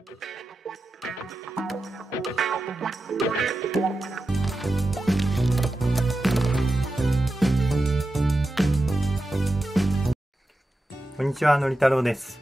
こんにちは、のり太郎です。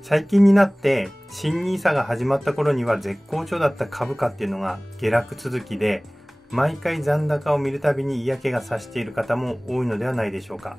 最近になって、新 NISA が始まった頃には絶好調だった株価っていうのが下落続きで、毎回残高を見るたびに嫌気がさしている方も多いのではないでしょうか。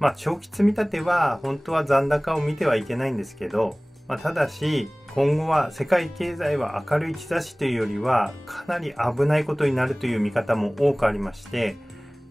まあ、長期積み立ては本当は残高を見てはいけないんですけど、まあ、ただし、今後は世界経済は明るい兆しというよりは、かなり危ないことになるという見方も多くありまして、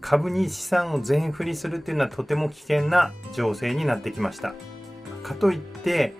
株に資産を全振りするというのはとても危険な情勢になってきました。かといって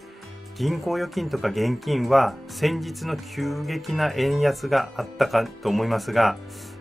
銀行預金とか現金は先日の急激な円安があったかと思いますが、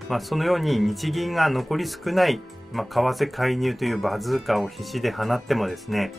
まあ、そのように日銀が残り少ない、まあ、為替介入というバズーカを必死で放ってもですね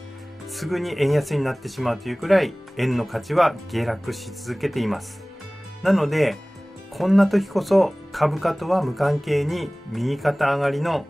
すぐに円安になってしまうというくらい円の価値は下落し続けています。なのでこんな時こそ株価とは無関係に右肩上がりの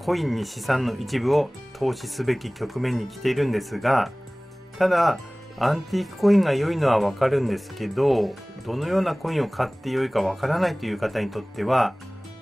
コインに資産の一部を投資すべき局面に来ているんですがただアンティークコインが良いのはわかるんですけどどのようなコインを買って良いかわからないという方にとっては、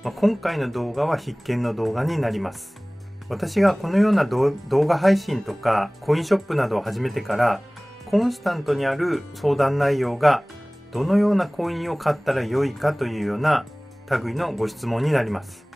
まあ、今回の動画は必見の動画になります私がこのような動画配信とかコインショップなどを始めてからコンスタントにある相談内容がどのようなコインを買ったら良いかというような類のご質問になります。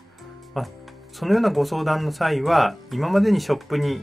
まあ、そのようなご相談の際は今までにショップに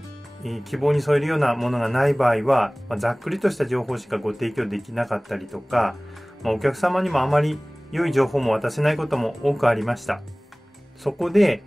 希望に添えるようなものがない場合は、まあ、ざっくりとした情報しかご提供できなかったりとか、まあ、お客様にもあまり良い情報も渡せないことも多くありました。そこで、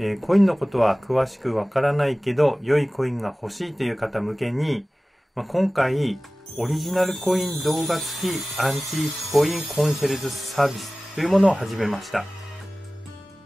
えー、コインのことは詳しくわからないけど良いコインが欲しいという方向けに、まあ、今回オリジナルコイン動画付きアンティークコインコンシェルジュサービスというものを始めました。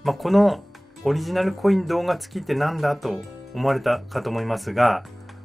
まあ、このオリジナルコイン動画付きって何だと思われたかと思いますが、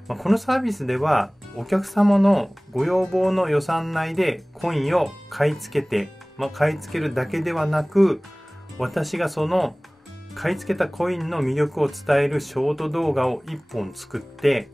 まあ、このサービスではお客様のご要望の予算内でコインを買い付けて、まあ、買い付けるだけではなく私がその買い付けたコインの魅力を伝えるショート動画を1本作って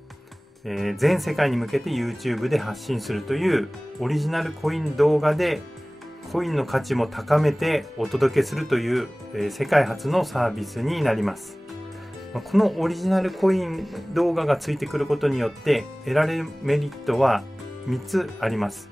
えー、全世界に向けて YouTube で発信するというオリジナルコイン動画でコインの価値も高めてお届けするという、えー、世界初のサービスになります。このオリジナルコイン動画がついてくることによって得られるメリットは3つあります。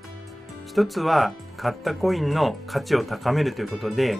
1つは買ったコインの価値を高めるということで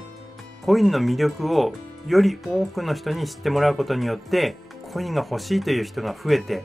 コインの魅力をより多くの人に知ってもらうことによってコインが欲しいという人が増えて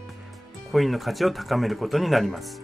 コインの価値を高めることになります。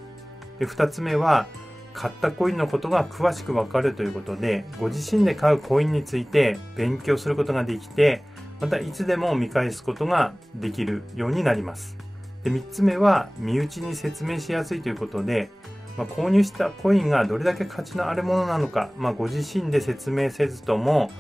で2つ目は買ったコインのことが詳しくわかるということでご自身で買うコインについて勉強することができてまたいつでも見返すことができるようになります。で3つ目は身内に説明しやすいということで、まあ、購入したコインがどれだけ価値のあるものなのか、まあ、ご自身で説明せずとも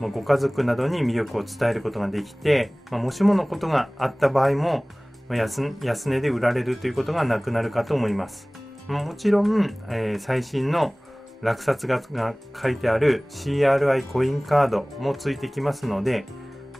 ま、ご家族などに魅力を伝えることができて、ま、もしものことがあった場合も安安値で売られるということがなくなるかと思います。もちろん、えー、最新の落札額が書いてある CRI コインカードもついてきますので、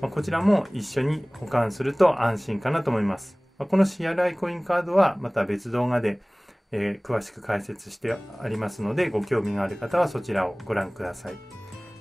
ま、こちらも一緒に保管すると安心かなと思います。ま、この CRI コインカードはまた別動画で、えー、詳しく解説してありますので、ご興味がある方はそちらをご覧ください。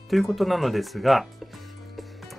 ということなのですが、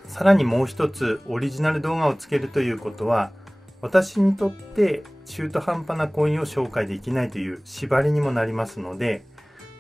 さらにもう一つオリジナル動画をつけるということは、私にとって中途半端なコインを紹介できないという縛りにもなりますので、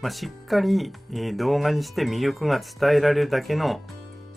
まあ、しっかり動画にして魅力が伝えられるだけの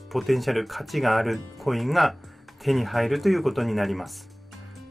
ポテンシャル価値があるコインが手に入るということになります。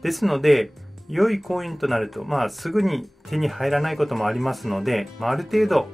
ですので良いコインとなると、まあ、すぐに手に入らないこともありますので、まあ、ある程度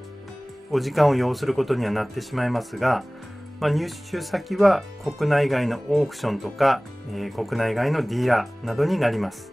お時間を要することにはなってしまいますが、まあ、入手先は国内外のオークションとか、えー、国内外のディーラーなどになります、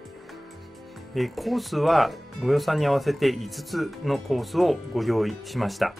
えー、コースはご予算に合わせて5つのコースをご用意しました、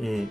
えー、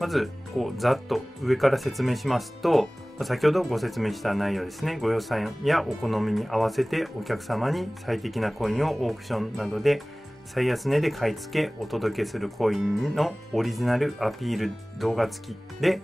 まずこうざっと上から説明しますと先ほどご説明した内容ですね。ご予算やお好みに合わせてお客様に最適なコインをオークションなどで最安値で買い付けお届けするコインのオリジナルアピール動画付きで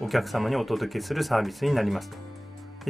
お客様にお届けするサービスになりますと。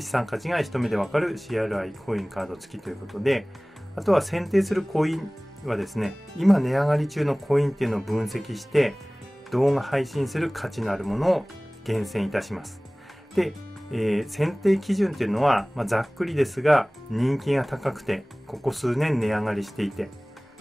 資産価値が一目でわかる CRI コインカード付きということで、あとは選定するコインはですね今値上がり中のコインっていうのを分析して動画配信する価値のあるものを厳選いたしますで、えー、選定基準っていうのは、まあ、ざっくりですが人気が高くてここ数年値上がりしていて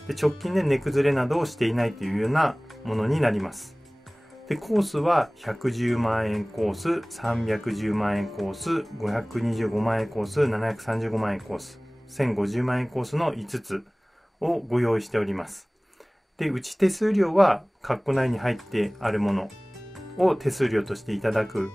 で直近で値崩れなどをしていないというようなものになります。でコースは110万円コース310万円コース525万円コース735万円コース1050万円コースの5つをご用意しております。でうち手数料は括弧内に入ってあるものを手数料としていただく。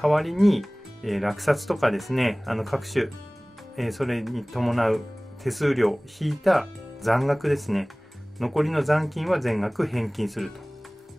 代わりに、えー、落札とかですねあの各種、えー、それに伴う手数料引いた残額ですね。残りの残金は全額返金する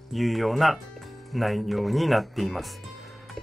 というような内容になっています。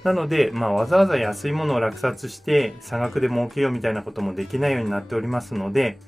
なので、まあ、わざわざ安いものを落札して差額で儲けようみたいなこともできないようになっておりますので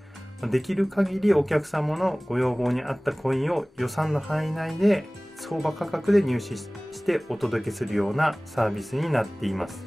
できる限りお客様のご要望に合ったコインを予算の範囲内で相場価格で入手してお届けするようなサービスになっています。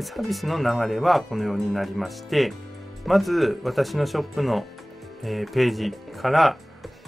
サービスの流れはこのようになりましてまず私のショップの、え、ページから、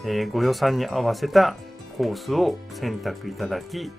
え、ご予算に合わせたコースを選択いただき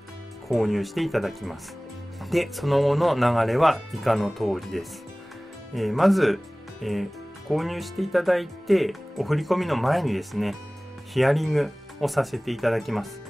購入していただきます。でその後の流れは以下の通りです、え、まず、え購入していただいてお振込みの前にですねヒアリングをさせていただきます。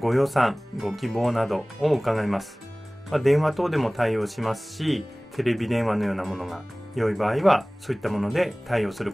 ご予算ご希望などを伺います、まあ、電話等でも対応しますしテレビ電話のようなものが良い場合はそういったもので対応する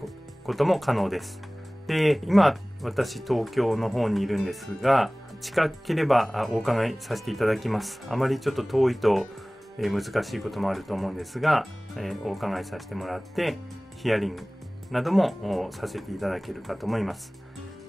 ことも可能ですで今私東京の方にいるんですが近ければお伺いさせていただきますあまりちょっと遠いと難しいこともあると思うんですがお伺いさせてもらってヒアリングなどもさせていただけるかと思います。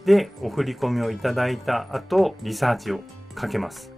で、お振り込みをいただいた後、リサーチをかけます。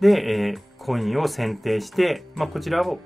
で、え、コインを選定して、まあ、こちらを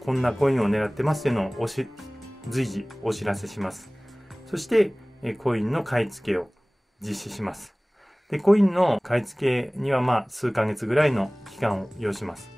こんなコインを狙ってますというのを随時お知らせします。そして、コインの買い付けを実施します。で、コインの買い付けにはまあ数ヶ月ぐらいの期間を要します。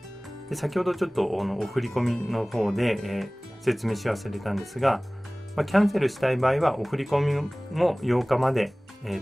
で先ほどちょっとお振り込みの方で、えー、説明し忘れたんですが、まあ、キャンセルしたい場合はお振り込みも8日まで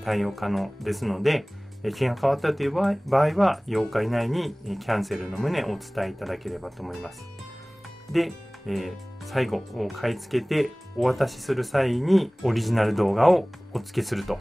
対応可能ですので、気が変わったという場合は8日以内にキャンセルの旨をお伝えいただければと思います。で、えー、最後を買い付けてお渡しする際にオリジナル動画をお付けすると。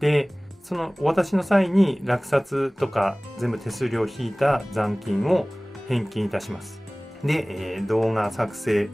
で、そのお渡しの際に落札とか全部手数料を引いた残金を返金いたします。で、えー、動画作成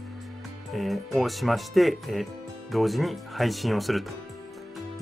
えー、をしまして、えー、同時に配信をすると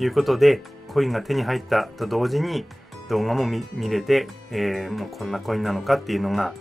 いうことでコインが手に入ったと同時に動画も見れて、えー、もうこんなコインなのかっていうのが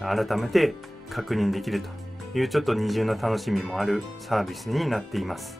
改めて確認できるというちょっと二重の楽しみもあるサービスになっています。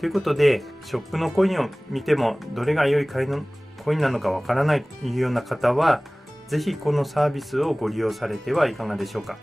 ということでショップのコインを見てもどれが良い買いのコインなのかわからないというような方は是非このサービスをご利用されてはいかがでしょうか。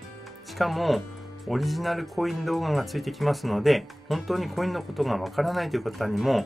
しかもオリジナルコイン動画がついてきますので本当にコインのことがわからないという方にも、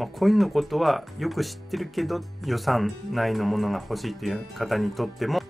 まあ、コインのことはよく知ってるけど予算内のものが欲しいという方にとっても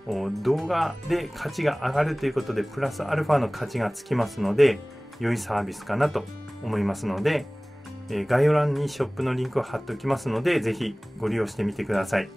動画で価値が上がるということでプラスアルファの価値がつきますので良いサービスかなと思いますので概要欄にショップのリンクを貼っておきますのでぜひご利用してみてください。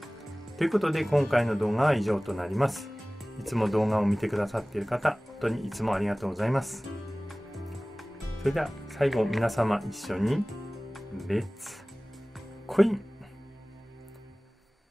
ということで今回の動画は以上となります。いつも動画を見てくださっている方、本当にいつもありがとうございます。それでは最後皆様一緒に、レッツコイン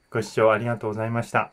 ご視聴ありがとうございました。